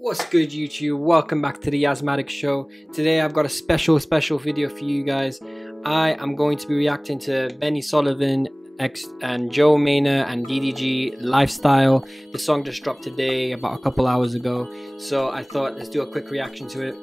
What's good YouTube? Welcome back to the Yazmatic Show. Today I've got a special, special video for you guys. I am going to be reacting to Benny Soliven X and Joe Maynor and DDG Lifestyle. The song just dropped today about a couple hours ago. So I thought let's do a quick reaction to it.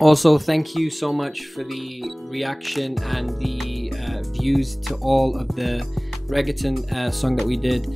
Also, thank you so much for the reaction and the uh, views to all of the reggaeton uh, song that we did.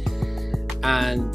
And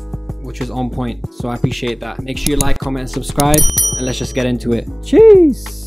which was on point. So I appreciate that. Make sure you like, comment, and subscribe, and let's just get into it. Cheers!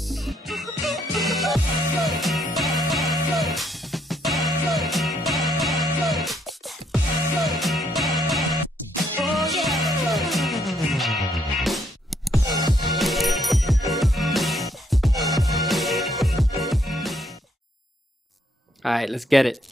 All right, let's get it.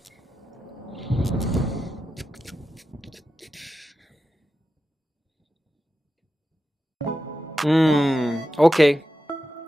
Mmm, okay.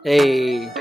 Hey.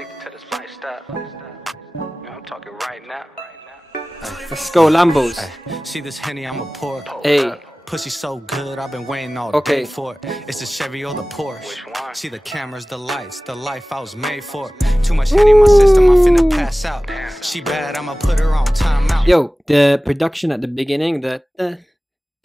Let's go, Lambos. See this Henny, I'm a poor. Hey. Pussy so good, I've been waiting all okay. day for it. It's the Chevy or the Porsche. See the cameras, the lights, the life I was made for. Too much Henny in my system, I'm finna pass out. She bad, I'ma put her on timeout. Yo, the production at the beginning, the the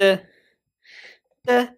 the the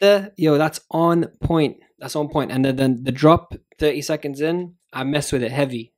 the yo, that's on point. That's on point. And then, then the drop 30 seconds in, I mess with it heavy.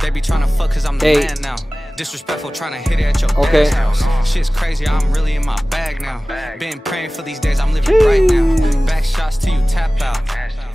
They be trying to fuck cause I'm the hey. man now. Disrespectful trying to hit it at your okay. house. Shit's crazy, I'm really in my bag now. Been praying for these days, I'm living right now. Back shots till you tap out.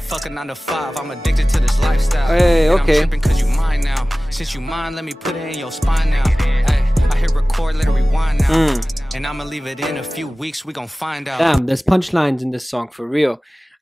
Fucking 9 to 5, I'm addicted to this lifestyle. Hey, okay. I'm tripping cause you mine now. Since you mine, let me put it in your spine now. Hey, I hit record, let it rewind now. Mm. And I'ma leave it in a few weeks, we gon' find out. Damn, there's punchlines in this song for real.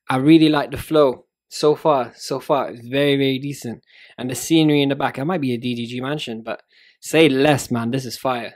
I really like the flow. So far, so far, it's very, very decent. And the scenery in the back, it might be a DDG mansion, but say less, man. This is fire.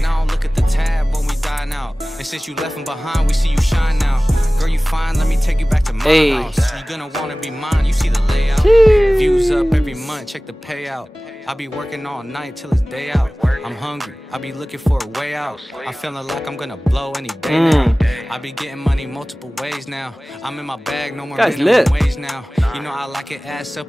Now look at the tab when we die now. And since you left them behind, we see you shine now. Girl, you fine, let me take you back to my hey. house. You gonna wanna be mine, you see the layout. Jeez. Views up every month, check the payout. I be working all night till it's day out. I'm hungry, I be looking for a way out. I'm feeling like I'm gonna blow any day mm. now. I be getting money multiple ways now. I'm in my bag, no more minimum ways now. You know I like it ass up,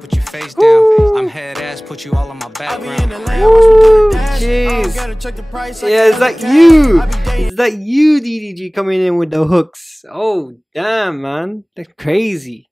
put your face down. I'm head ass, put you all on my background. Jeez. Yeah, is that you? Is that you, DDG, coming in with the hooks? Oh, damn, man. That's crazy.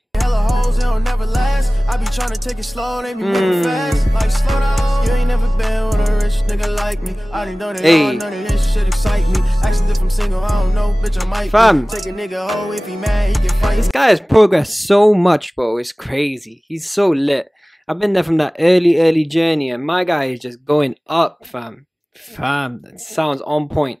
I be trying to take it slow, they be moving hmm. fast. Like slow down. You ain't never been with a rich nigga like me. I didn't know that hey. none of this shit excite me. Asking if I'm single, I don't know, bitch, I might Fam. Take a nigga hoe if he mad, he can fight. This guy has progressed so much, bro. It's crazy. He's so lit. I've been there from that early, early journey, and my guy is just going up, fam. Fam, that sounds on point.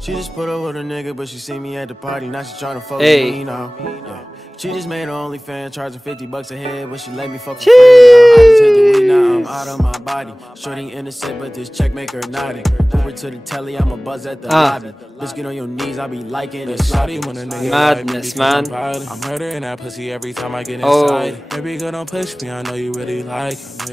She just put up with a nigga, but she see me at the party. Now she trying to fuck hey. with me now. Yeah. She just made her OnlyFans, charging 50 bucks a head, but she let me fuck her I just hit the weed, now I'm out of my body. Shorty innocent, but this check make her naughty. Over to the telly, I'm a buzz at the uh. lobby. Let's get on your knees, I be liking it. Sloppy when a nigga Madness, man. I'm murdering that pussy every time I get oh. inside. Oh. Baby girl, don't push me, I know you really like. I know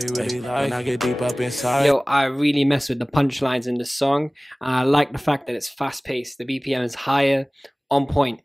you really like. When I get deep up inside. Yo, I really mess with the punchlines in the song. I like the fact that it's fast paced. The BPM is higher, on point.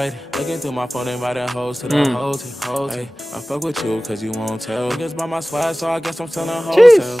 Looking through my phone, inviting hoes to the mm. hoes. Hey, I fuck with you cause you won't tell. Niggas buy my swag, so I guess I'm selling wholesale.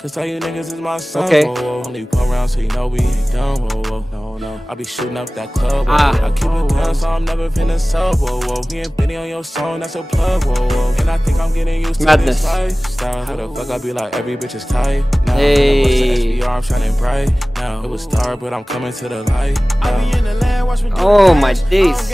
Cause all you niggas is my son. Okay. Whoa, whoa. Only put around so you know we ain't done. Whoa, whoa. No, no. I be shooting up that club. Whoa. Ah. I keep it down, so I'm never finna sub. Whoa, whoa. We ain't Benny on your song, that's a plug. Whoa, whoa. And I think I'm getting used to this lifestyle. How the fuck I be like, every bitch is tight. Now, hey. I'm shining bright. Now, it was dark, but I'm coming to the light. I be in the land, watch me Oh my days.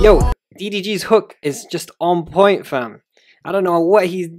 Yo, DDG's hook is just on point, fam. I don't know what he's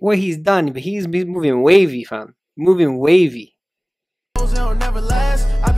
what he's done, but he's, he's moving wavy, fam. Moving wavy.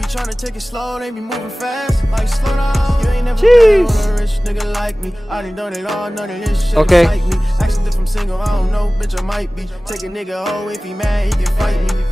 I trying to take it slow, they be moving fast. Like slow down. You ain't never Jeez. a rich nigga like me. I done done it all, none of this shit okay. like me. Asking if I'm single, I don't know, bitch, I might be. Take a nigga hoe if he mad, he can fight me.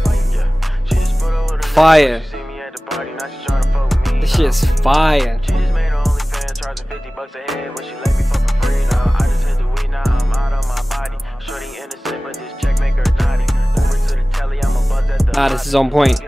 Fire. This shit's fire. She just made her OnlyFans, charging 50 bucks a head, but she let me fuck for free now. I just hit the weed, now I'm out of my body. Shorty innocent, but this check make her naughty. Over to the telly, I'm a buzz at the Ah, this is on point.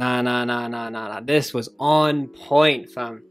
Nah, nah, nah, nah, nah, nah. This was on point, fam.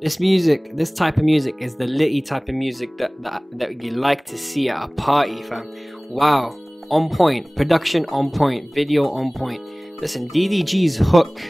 This music, this type of music is the litty type of music that, that, that you like to see at a party, fam. Wow. On point. Production on point. Video on point. Listen, DDG's hook.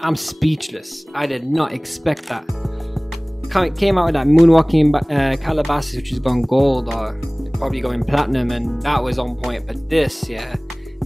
I'm speechless. I did not expect that. Came out with that moonwalking uh, Calabasas, which is gone gold or probably going platinum, and that was on point. But this, yeah,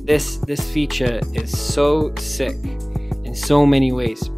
this this feature is so sick in so many ways.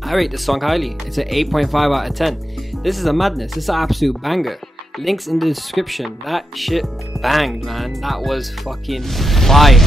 I rate this song highly. It's an 8.5 out of 10. This is a madness. This is an absolute banger. Links in the description. That shit banged, man. That was fucking fire.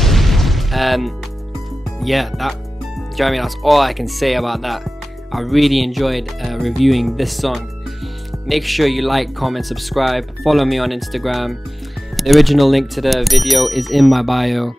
Um, yeah, that. You know I mean? That's all I can say about that. I really enjoyed uh, reviewing this song. Make sure you like, comment, subscribe. Follow me on Instagram. The original link to the video is in my bio.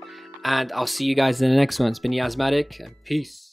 And I'll see you guys in the next one. It's been Yazmatic and peace.